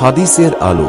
হাদিসের আলো।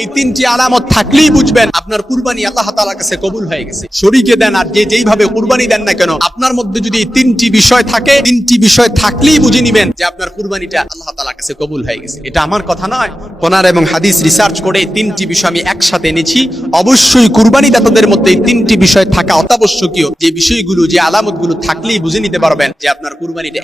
এই তিনটি আলামত থাকলেই বুঝবেন আপনার কুরবানি আল্লাহ তাআলার কাছে কবুল হয়ে গেছে। শরীকে দেন আর যে যেইভাবে কুরবানি দেন না কেন, আপনার মধ্যে যদি তিনটি বিষয় থাকে, তিনটি বিষয় থাকলেই বুঝে নিবেন যে আপনার কুরবানিটা আল্লাহ তাআলার কাছে কবুল হয়ে গেছে। এটা আমার কথা নয়। কোরআন এবং হাদিস রিসার্চ করে তিনটি বিষয় আমি একসাথে এনেছি। অবশ্যই কুরবানি দাতাদের মধ্যে তিনটি বিষয় থাকা অত্যাবশ্যকীয়। যে বিষয়গুলো, যে আলামতগুলো থাকলেই বুঝে নিতে পারবেন যে আপনার কুরবানিটা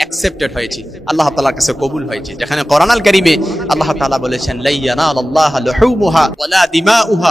অ্যাকসেপ্টেড হয়েছে, আল্লাহ তাআলার কাছে কবুল হয়েছে। যেখানে কোরআন আল কারিমে আল্লাহ তাআলা বলেছেন লাইয়ানা আল্লাহ লুহুমুহা ওয়ালা দিমাউহা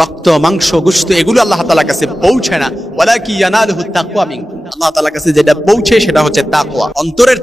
রক্ত মাংস গোশত এগুলো আল্লাহ তাআলার কাছে পৌঁছে না। ওয়ালাকি ইয়ানালুহু তাকওয়া মিনকুম। আল্লাহ তাআলার কাছে যেটা পৌঁছে সেটা হচ্ছে অন্তরের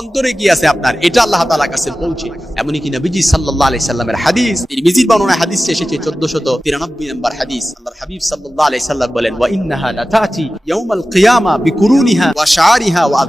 অন্তরে কি আছে আপনার? এটা আল্লাহ তাআলার কাছে পৌঁছে। নবীজি সাল্লাল্লাহু আলাইহি সাল্লামের হাদিস বর্ণনা হাদিস এসেছে 1493 নম্বর হাদিস। আল্লাহর হাবিব সাল্লাল্লাহু আলাইহি সাল্লাম বলেন, ওয়া ইন্নাহা কিয়ামা বিকুরুনিহা ওয়া শাআরিহা ওয়া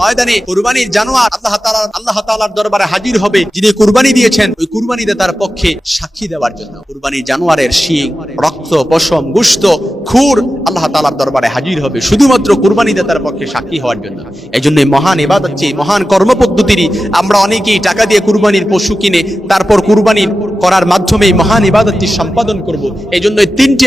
ময়দানে কুরবানির জানোয়ার আল্লাহ তাআলা আল্লাহ তাআলার দরবারে হাজির হবে যিনি কুরবানি দিয়েছেন। ওই কুরবানি দাতার পক্ষে সাক্ষী দেওয়ার জন্য। কুরবানির জানোয়ারের শিং, রক্ত, পশম, গুস্ত, খুর আল্লাহ তালার দরবারে হাজির হবে শুধুমাত্র কুরবানি দাতার পক্ষে সাক্ষী হওয়ার জন্য। এই জন্য মহান এবার হচ্ছে মহান কর্মপদ্ধতিরই আমরা অনেকেই টাকা দিয়ে কুরবানির পশু কিনে, তারপর কুরবানি করার মাধ্যমে মহান ইবাদতটি সম্পাদন করব। এই জন্য তিনটি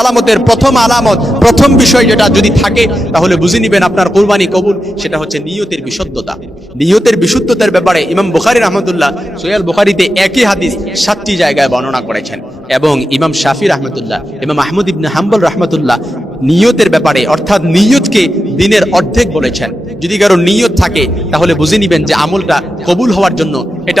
আলামতের প্রথম আলামত, প্রথম বিষয় যেটা যদি থাকে, তাহলে বুঝে নিবেন আপনার কুরবানি কবুল, সেটা হচ্ছে নিয়তের বিশুদ্ধতা। নিয়তের বিশুদ্ধতার ব্যাপারে ইমাম বুখারী রহমতুল্লাহ সোয়াল বুখারীতে একই হাদিস সাতটি জায়গায় বর্ণনা করেছেন। এবং ইমাম শাফি রহমতুল্লাহ, ইমাম আহমদ ইবনে হাম্বল রহমতুল্লাহ নিয়তের ব্যাপারে, অর্থাৎ নিয়তকে দিনের অর্ধেক বলেছেন। যদি কারও নিয়ত থাকে, তাহলে বুঝে নিবেন যে আমলটা কবুল হওয়ার জন্য এটা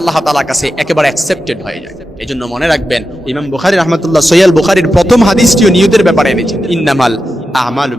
আল্লাহ তাআলার কাছে একেবারে অ্যাকসেপ্টেড হয়ে যায়। এই জন্য মনে রাখবেন, ইমাম বুখারী রহমতুল্লাহ, সৈয়াল বুখারীর প্রথম হাদিসটিও নিয়তের ব্যাপারে এনেছেন ইন্নামাল আমাল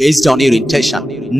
বেসড অন ইউর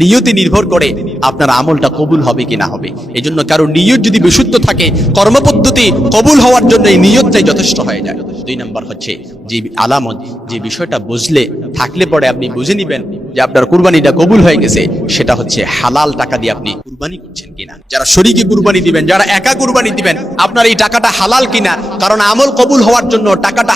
নিয়তে নির্ভর করে আপনার আমলটা কবুল হবে কি না হবে। এই জন্য কারও নিয়ত যদি বিশুদ্ধ থাকে, কর্মপদ্ধতি কবুল হওয়ার জন্য এই নিয়তটাই যথেষ্ট হয়ে যায়। দুই নাম্বার হচ্ছে, যে আলামত, যে বিষয়টা বুঝলে, থাকলে পরে আপনি বুঝে নিবেন যে আপনার কুরবানিটা কবুল হয়ে গেছে, সেটা হচ্ছে হালাল টাকা দিয়ে আপনি কুরবানি করছেন কিনা? যারা শরীকে কুরবানি দিবেন, যারা একা কুরবানি দিবেন, আপনার এই টাকাটা হালাল কিনা? কারণ আমল কবুল হওয়ার জন্য টাকাটা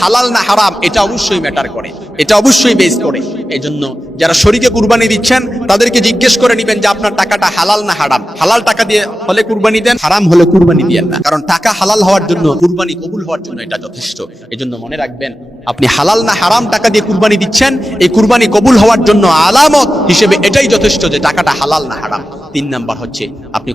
হালাল না হারাম, এটা অবশ্যই ম্যাটার করে। এটা অবশ্যই বেস করে। এই জন্য যারা শরীকে কুরবানি দিচ্ছেন, তাদেরকে জিজ্ঞেস করে নিবেন যে আপনার টাকাটা হালাল না হারাম। হালাল টাকা দিয়ে হলে কুরবানি দেন, হারাম হলে কুরবানি দিয়েন না। কারণ টাকা হালাল হওয়ার জন্য, কুরবানি কবুল হওয়ার জন্য এটা যথেষ্ট। এই জন্য মনে রাখবেন, আপনি হালাল না হারাম টাকা দিয়ে কুরবানি দিচ্ছেন, এই কুরবানি কবুল হওয়ার জন্য আলামত হিসেবে এটাই যথেষ্ট যে টাকাটা হালাল না হারাম। তিন নাম্বার হচ্ছে, আপনি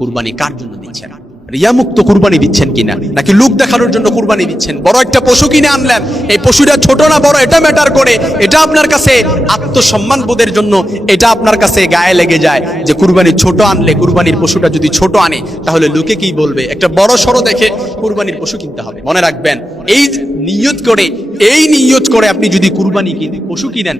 কুরবানি কার জন্য দিচ্ছেন? রিয়ামুক্ত কুরবানি দিচ্ছেন কিনা? নাকি লোক দেখানোর জন্য কুরবানি দিচ্ছেন? বড় একটা পশু কিনে আনলেন। এই পশুটা ছোট না বড়? এটা ম্যাটার করে। এটা আপনার কাছে আত্মসম্মান বোধের জন্য এটা আপনার কাছে গায়ে লেগে যায় যে কুরবানি ছোট আনলে, কুরবানির পশুটা যদি ছোট আনে, তাহলে লোকে কি বলবে? একটা বড় সড়ো দেখে কুরবানির পশু কিনতে হবে। মনে রাখবেন, এই নিয়ত করে এই নিয়ত করে আপনি যদি কুরবানি কিনে পশু কিনেন,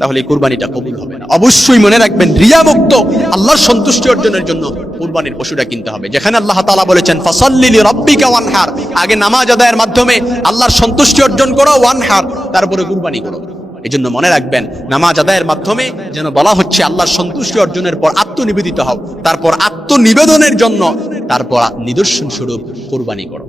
তাহলে এই কুরবানিটা কবুল হবে না। অবশ্যই মনে রাখবেন, রিয়ামুক্ত, আল্লাহর সন্তুষ্টি অর্জনের জন্য কুরবানির পশুটা কিনতে হবে। যেখানে আল্লাহ তাআলা বলেছেন ফাসাল্লিলি রাব্বিকা ওয়ানহার। আগে নামাজ আদায়ের মাধ্যমে আল্লাহর সন্তুষ্টি অর্জন করো, ওয়ানহার, তারপরে কুরবানি করো। এই জন্য মনে রাখবেন, নামাজ আদায়ের মাধ্যমে যেন বলা হচ্ছে, আল্লাহর সন্তুষ্টি অর্জনের পর আত্মনিবেদিত হও। তারপর আত্মনিবেদনের জন্য তারপর নিদর্শন স্বরূপ কোরবানি করো।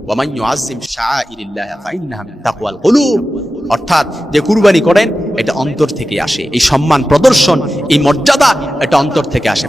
অর্থাৎ যে কুরবানি করেন, এটা অন্তর থেকে আসে। এই সম্মান প্রদর্শন, এই মর্যাদা, এটা অন্তর থেকে আসে।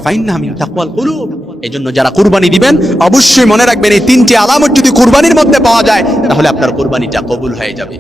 এই জন্য যারা কুরবানি দিবেন, অবশ্যই মনে রাখবেন এই তিনটি আলামত যদি কুরবানির মধ্যে পাওয়া যায়, তাহলে আপনার কুরবানিটা কবুল হয়ে যাবে।